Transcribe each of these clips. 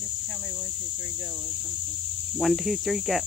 Just tell me one, two, three, go or something. One, two, three, go.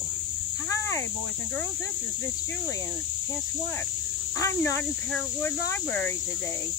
Hi, boys and girls. This is Miss Julie, and guess what? I'm not in Parrottwood Library today.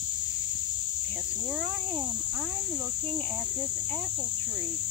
Guess where I am? I'm looking at this apple tree.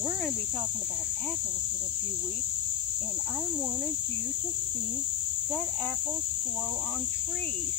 We're going to be talking about apples in a few weeks, and I wanted you to see that apples grow on trees.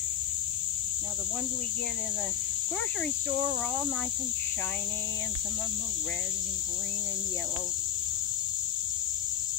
Now, the ones we get in the grocery store are all nice and shiny, and some of them are red and green and yellow.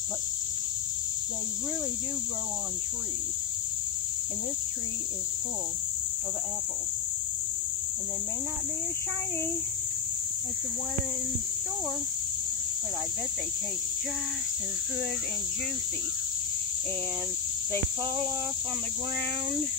But they really do grow on trees. And this tree is full of apples. And they may not be as shiny as the one in the store, but I bet they taste just as good and juicy. And they fall off on the ground,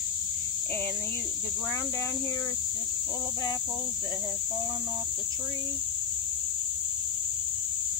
the ground down here is just full of apples that have fallen off the tree.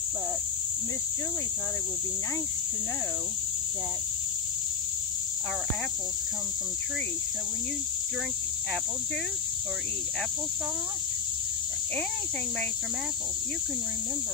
But Miss Julie thought it would be nice to know that our apples come from trees. So when you drink apple juice or eat applesauce or anything made from apples, you can remember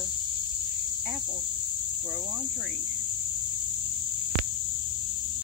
apples grow on trees.